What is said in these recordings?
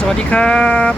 สวัสดีครับ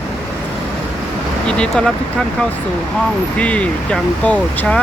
ยินดีต้อนรับทุกท่านเข้าสู่ห้องที่จังโก้ชา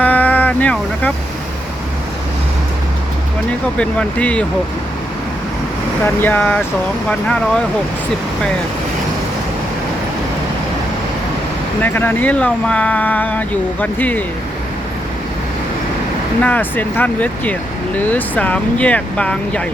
แนลนะครับ วันนี้ก็เป็นวันที่ 6 กันยา 2568 ในขณะนี้เรามาอยู่กันที่ หน้าเซ็นทรัลเวสเกตหรือสามแยกบางใหญ่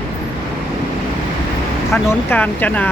ถนนการจนา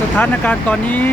สถานการณ์ตอนนี้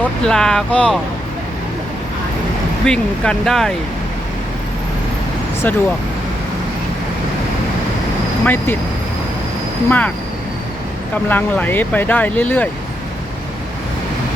รถลาก็วิ่งกันได้สะดวก ไม่ติดมากกำลังไหลไปได้เรื่อย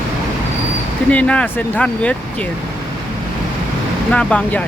ๆ ที่นี่หน้าเซ็นทรัลเวสเกตหน้าบางใหญ่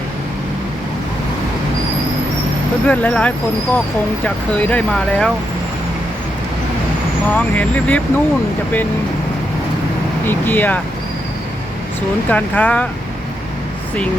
เพื่อนๆหลาย ๆ คนก็คงจะเคยได้มาแล้ว มองเห็นริบๆนู่นจะเป็นอีเกีย ศูนย์การค้าสิ่ง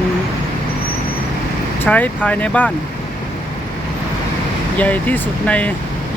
ใช้ภายในบ้าน ใหญ่ที่สุดใน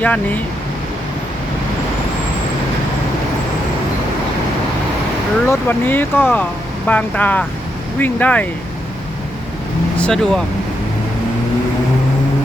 ย่านนี้ รถวันนี้ก็บางตาวิ่งได้สะดวก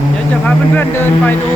เดี๋ยวจะพาเพื่อนๆเดินไปดู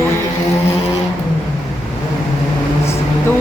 ดู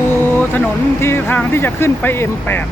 ถ นนที่ทางที่จะขึ้นไป M8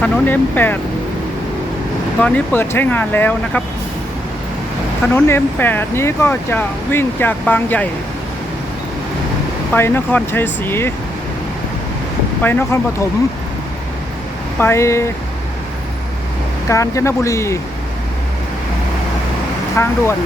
ถนน M8 ตอนนี้เปิดใช้งานแล้วนะครับ ถนน M8 นี้ก็จะวิ่งจากบางใหญ่ ไปนครชัยศรี ไปนครปฐม ไปกาญจนบุรี ทางด่วน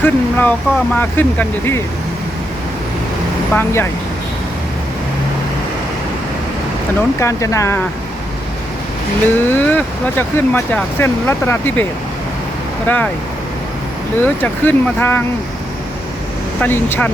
ขึ้นเราก็มาขึ้นกันอยู่ที่ บางใหญ่ ถนนกาญจนา หรือเราจะขึ้นมาจากเส้นรัตนาธิเบศก็ได้ หรือจะขึ้นมาทางตลิ่งชัน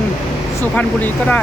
สุพรรณบุรีก็ได้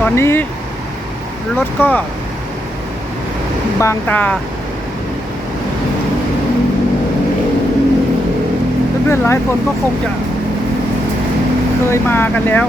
ตอนนี้รถก็บางตา เพื่อนๆหลายคนก็คงจะ ยมากันแล้ว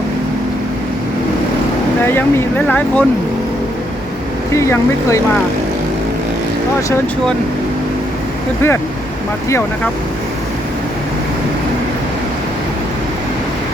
แต่ยังมีหลาย ๆ คนที่ยังไม่เคยมา ก็เชิญชวนเพื่อน ๆ มาเที่ยวนะครับ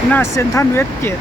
หน้าเซ็นทรัลเวสเกต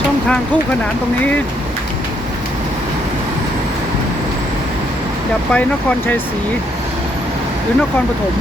ช่องทางคู่ขนานตรงนี้จะไปนครชัยศรี หรือนครปฐม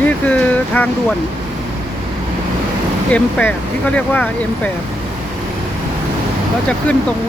นี่คือทางด่วน M8 ที่เขาเรียกว่า M8 เราจะขึ้นตรง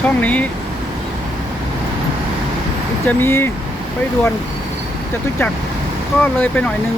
ช่องนี้ จะมีไปด่วนจตุจักรก็เลยไปหน่อยหนึ่ง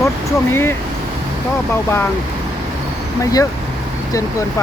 รถช่วงนี้ก็เบาบาง ไม่เยอะจนเกินไป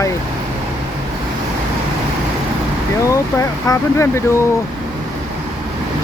ดี๋ยวไปพาเพื่อนๆไปดู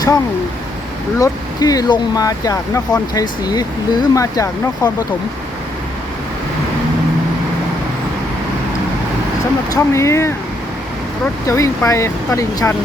ช่องรถที่ลงมาจากนครชัยศรีหรือมาจากนครปฐมสำหรับช่องนี้ รถจะวิ่งไปตลิ่งชัน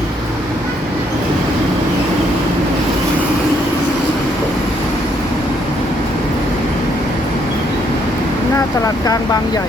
หน้าตลาดกลางบางใหญ่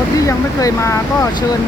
คนที่ยังไม่เคยมาก็เชิญ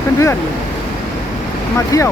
เพื่อนๆ มาเที่ยว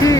ที่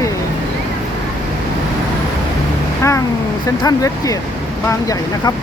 ห้างเซ็นทรัลเวสเกตบางใหญ่นะครับ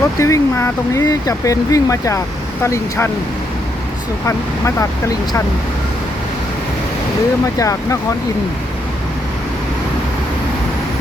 รถที่วิ่งมาตรงนี้จะเป็นวิ่งมาจากตลิ่งชัน สุพรรณมาจากตลิ่งชัน หรือมาจากนครอินทร์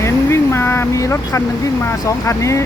ห็นวิ่งมามีรถคันหนึ่งวิ่งมาสองคันนี้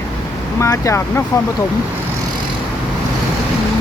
มาจากนครปฐม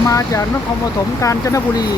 มาจากนครปฐมกาญจนบุรี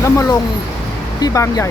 แล้วมาลงที่บางใหญ่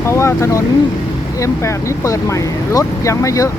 เพราะว่าถนน M8 นี้เปิดใหม่ รถยังไม่เยอะ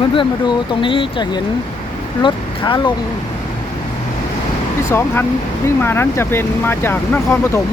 เพื่อนๆมาดูตรงนี้จะเห็นรถขาลงที่สองคันวิ่งมานั้นจะเป็นมาจากนครปฐม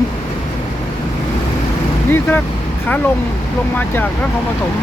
นี่ก็ขาลงลงมาจากนครปฐม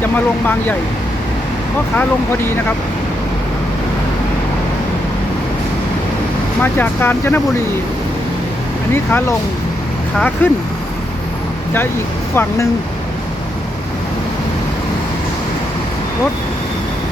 จะมาลงบางใหญ่เพราะขาลงพอดีนะครับ มาจากกาญจนบุรี อันนี้ขาลงขาขึ้น จะอีกฝั่งหนึ่งรถ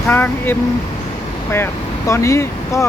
ทาง M8 ตอนนี้ก็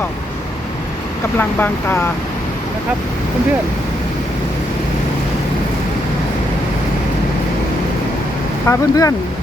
กำลังบางตานะครับเพื่อนๆพาเพื่อนๆ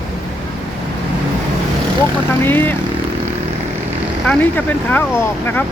วกมาทางนี้ ทางนี้จะเป็นขาออกนะครับ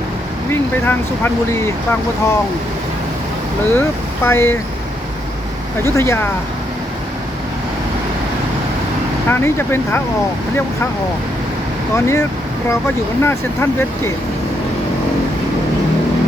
วิ่งไปทางสุพรรณบุรี บางบัวทอง หรือไปอยุธยา ทางนี้จะเป็นขาออกเขาเรียกว่าขาออก ตอนนี้เราก็อยู่หน้าเซ็นทรัลเวสเกต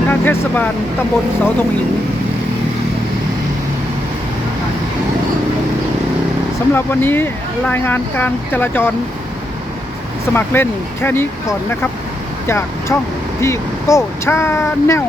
หน้าเทศบาลตำบลเสาธงหินสำหรับวันนี้รายงานการจราจรสมัครเล่นแค่นี้ก่อนนะครับ จากช่องที่โก้ชาแนล